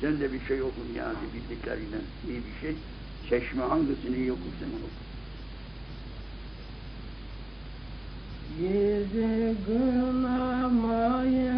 Sen de bir şey oku yani bildiklerinden iyi bir şey. Çeşme hangisini iyi okursan oku. Bizi kınamayan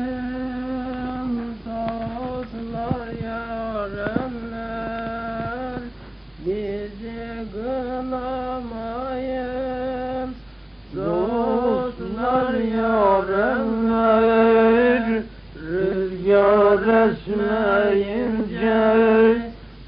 Rüzgar esmeyince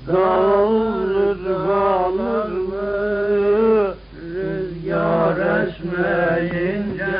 dağılır kalır mı? Rüzgar esmeyince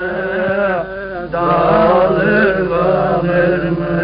dağılır kalır mı?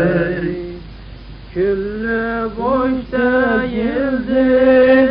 Küllü boş değildir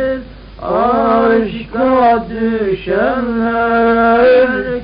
aşka düşenler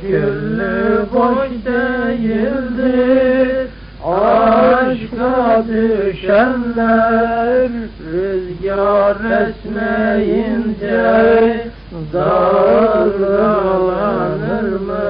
Küllü boş değildir aşka düşenler Rüzgar esmeyince dalgalanır mı?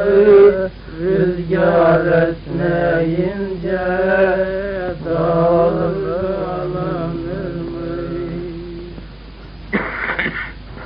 Rüzgar esmeyince dalgalanır mı?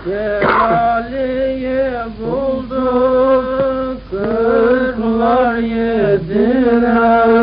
Celali'yi bulduk, kırklar yediler.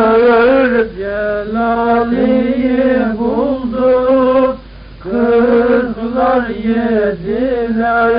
Yediler.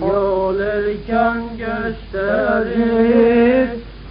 Yol erken gösterip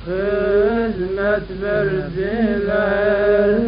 hizmet verdiler.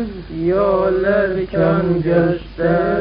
Yol erken gösterip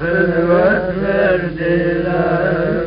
hizmet verdiler.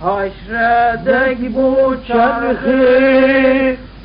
Haşredek bu çarkı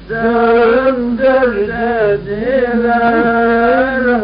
döndür dediler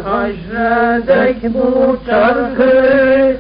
haşredek bu çarkı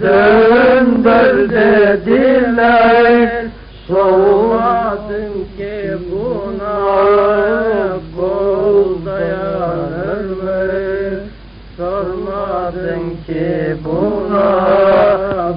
Döndür dediler Soğumadım ki buna Kol dayanır mı? Sormadın ki buna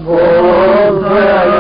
Kol dayanır